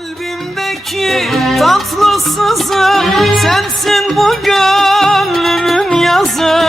Kalbimdeki tatlısızım sensin bu gönlümün yazı.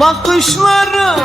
Bakışların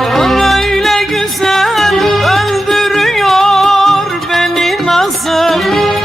öyle güzel öldürüyor beni nazım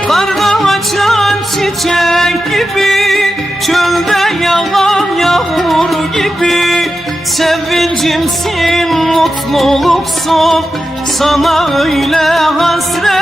Karda açan çiçek gibi çölde yağan yağmur gibi. Sevincimsin mutluluksun. Sana öyle hasretim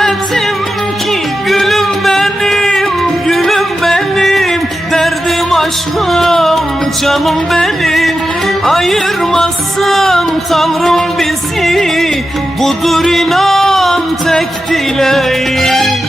aşkım, canım benim. Ayırmasın Tanrım bizi. Budur inan tek dileğim.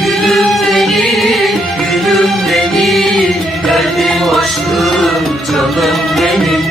Gülüm benim, gülüm benim. Derdim aşkım, canım benim.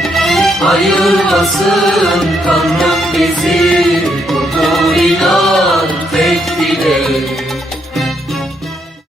Ayırmasın Tanrım bizi